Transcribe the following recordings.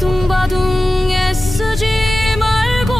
바둥바둥 애쓰지 말고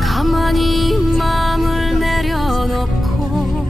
가만히 마음을 내려놓고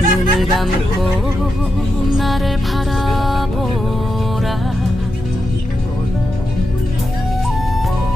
눈을 감고 나를 바라보라.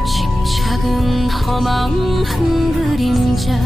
집착은 험한 한 그림자.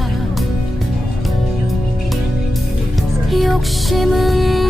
욕심은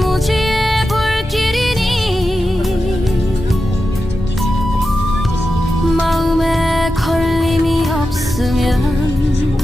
마음에 걸림이 없으면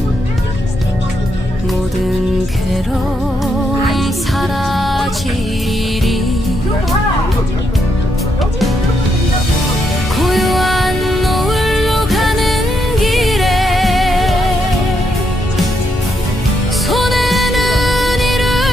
모든 괴로움